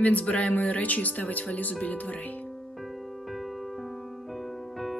Він збирає мої речі і ставить валізу біля дверей.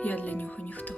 Я для нього ніхто.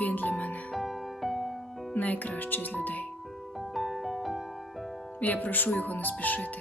Він для мене найкращий з людей. Я прошу його не спішити,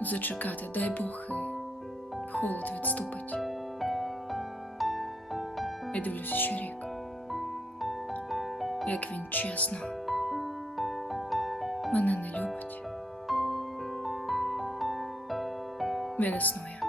зачекати, дай Бог, і холод відступить. І дивлюся ще рік, як він чесно мене не любить. Він існує.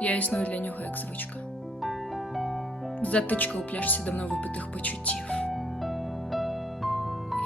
Я існую для нього як звичка. Затичка у пляшці давно випитих почуттів.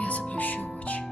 Я заплющу очі.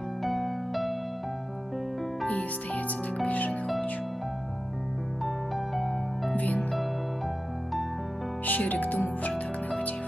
І, здається, так більше не хочу. Він ще рік тому вже так не хотів.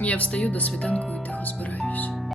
Я встаю до світанку і тихо збираюсь.